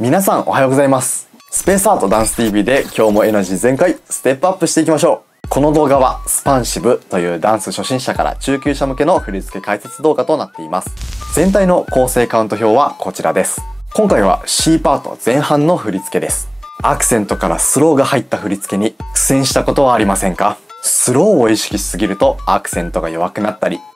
皆さんおはようございます。スペースアートダンス TV で今日もエナジー全開ステップアップしていきましょう。この動画は spansiv というダンス初心者から中級者向けの振り付け解説動画となっています。全体の構成カウント表はこちらです。今回は C パート前半の振り付けです。アクセントからスローが入った振り付けに苦戦したことはありませんか？スローを意識しすぎるとアクセントが弱くなったり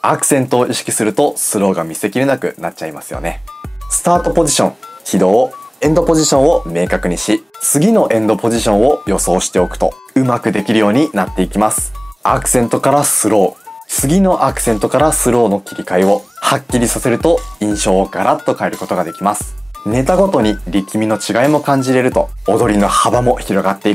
アクセントを意識するとスローが見せきれなくなっちゃいますよね。スタートポジション起動エンドポジションを明確にし次のエンドポジションを予想しておくとうまくできるようになっていきます。アクセントからスロー次のアクセントからスローの切り替えをはっきりさせると印象をガラッと変えることができます。ネタごとに力みの違いも感じれると踊りの幅も広がってい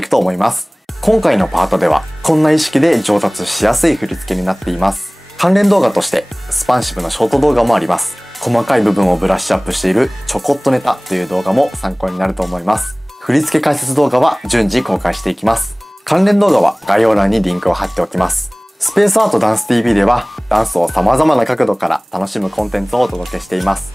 くと思います。今回のパートではこんな意識で上達しやすい振り付けになっています。関連動画としてスパンシブのショート動画もあります。細かい部分をブラッシュアップしているちょこっとネタという動画も参考になると思います。振り付け解説動画は順次公開していきます。関連動画は概要欄にリンクを貼っておきます。スペースアートダンス TV ではダンスを様々な角度から楽しむコンテンツをお届けしています。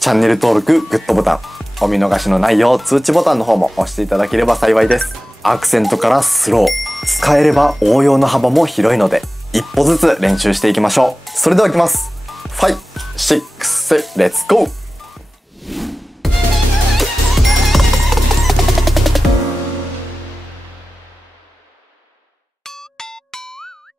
チャンネル登録グッドボタンお見逃しのないよう通知ボタンの方も押していただければ幸いです。アクセントからスロー。使えれば応用の幅も広いので一歩ずつ練習していきましょう。それではいきます。5、6、レッツゴー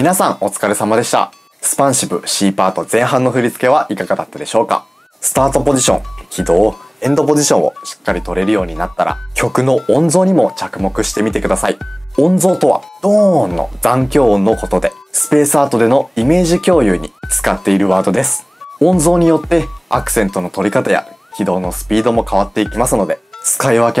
皆さんお疲れ様でした。スパンシブ C パート前半の振り付けはいかがだったでしょうかスタートポジション、起動、エンドポジションをしっかり取れるようになったら曲の音像にも着目してみてください。音像とはドーンの残響音のことでスペースアートでのイメージ共有に使っているワードです。音像によってアクセントの取り方や起動のスピードも変わっていきますので使い分け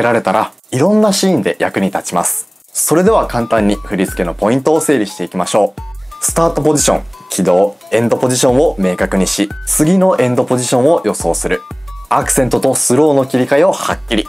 られたらいろんなシーンで役に立ちます。それでは簡単に振り付けのポイントを整理していきましょう。スタートポジション、起動、エンドポジションを明確にし、次のエンドポジションを予想する。アクセントとスローの切り替えをはっきり。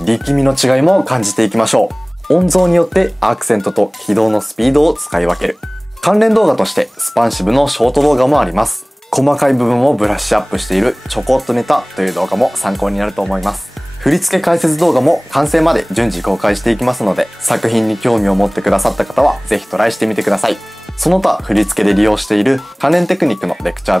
力みの違いも感じていきましょう。音像によってアクセントと起動のスピードを使い分ける。関連動画としてスパンシブのショート動画もあります。細かい部分をブラッシュアップしているちょこっとネタという動画も参考になると思います。振り付け解説動画も完成まで順次公開していきますので、作品に興味を持ってくださった方はぜひトライしてみてください。その他振り付けで利用している関連テクニックのレクチャー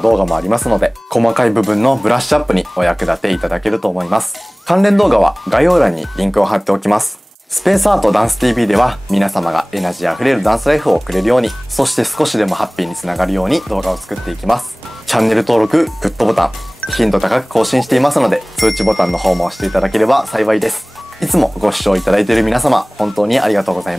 動画もありますので、細かい部分のブラッシュアップにお役立ていただけると思います。関連動画は概要欄にリンクを貼っておきます。スペースアートダンス TV では皆様がエナジー溢れるダンスライフを送れるように、そして少しでもハッピーにつながるように動画を作っていきます。チャンネル登録、グッドボタン、頻度高く更新していますので、通知ボタンの方も押していただければ幸いです。いつもご視聴いただいている皆様、本当にありがとうござい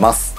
ます。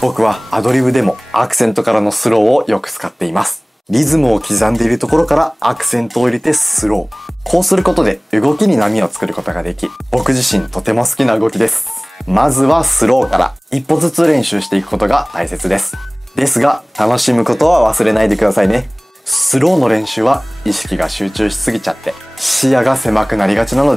僕はアドリブでもアクセントからのスローをよく使っています。リズムを刻んでいるところからアクセントを入れてスロー。こうすることで動きに波を作ることができ、僕自身とても好きな動きです。まずはスローから一歩ずつ練習していくことが大切です。ですが、楽しむことは忘れないでくださいね。スローの練習は意識が集中しすぎちゃって視野が狭くなりがちなの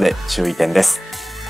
で注意点です。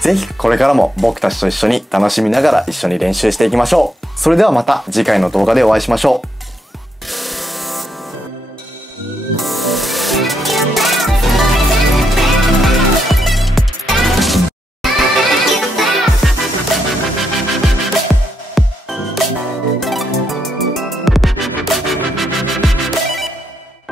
ぜひこれからも僕たちと一緒に楽しみながら一緒に練習していきましょう。それではまた次回の動画でお会いしましょう。